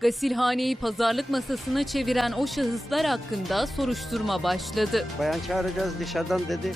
Gasilhaneyi pazarlık masasına çeviren o şahıslar hakkında soruşturma başladı. Bayan çağıracağız dışarıdan dedi.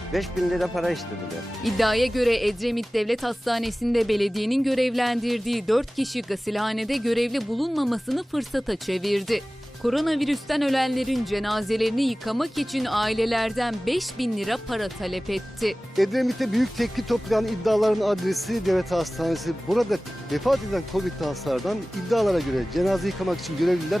5000 lira para istediler. İddiaya göre Edremit Devlet Hastanesi'nde belediyenin görevlendirdiği 4 kişi gasilhanede görevli bulunmamasını fırsata çevirdi. Koronavirüsten ölenlerin cenazelerini yıkamak için ailelerden 5 bin lira para talep etti. Edremit'te büyük tepki toplayan iddiaların adresi devlet hastanesi. Burada vefat eden Covid hastalardan iddialara göre cenaze yıkamak için görevliler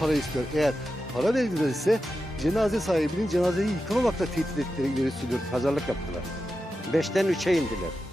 para istiyor. Eğer para verilirse cenaze sahibinin cenazeyi yıkamamakla tehdit ettikleri ileri sürüyor. Pazarlık yaptılar. 5'ten 3'e indiler.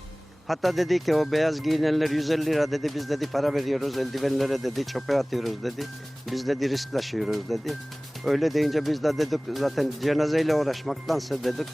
Hatta dedi ki o beyaz giyinenler 150 lira dedi. Biz dedi para veriyoruz eldivenlere dedi. Çöpe atıyoruz dedi. Biz dedi risk taşıyoruz dedi. Öyle deyince biz de dedik zaten cenazeyle uğraşmaktansa dedik.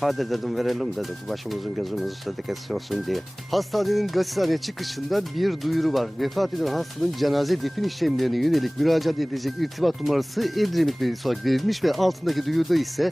Hadi dedim verelim dedik. Başımızın gözümüzün sadakası olsun diye. Hastanenin gazetehane çıkışında bir duyuru var. Vefat eden hastanın cenaze defin işlemlerine yönelik müracaat edilecek irtibat numarası Edremit Belediyesi olarak verilmiş ve altındaki duyuruda ise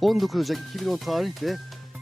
19 Ocak 2010 tarih ve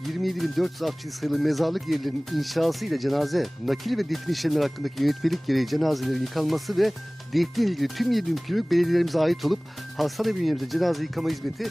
27.467 sayılı mezarlık yerlerinin inşası ile cenaze, nakil ve defin işlemleri hakkındaki yönetmelik gereği cenazelerin yıkanması ve defninle ilgili tüm yükümlülük belediyelerimize ait olup hastane bünyemizde cenaze yıkama hizmeti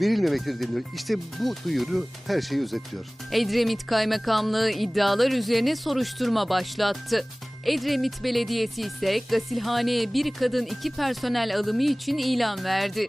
verilmemektedir deniliyor. İşte bu duyuru her şeyi özetliyor. Edremit Kaymakamlığı iddialar üzerine soruşturma başlattı. Edremit Belediyesi ise gasilhaneye bir kadın iki personel alımı için ilan verdi.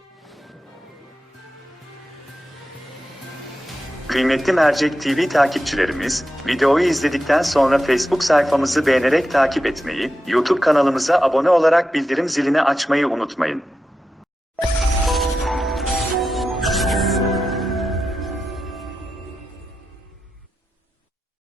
Kıymetli Mercek TV takipçilerimiz, videoyu izledikten sonra Facebook sayfamızı beğenerek takip etmeyi, YouTube kanalımıza abone olarak bildirim zilini açmayı unutmayın.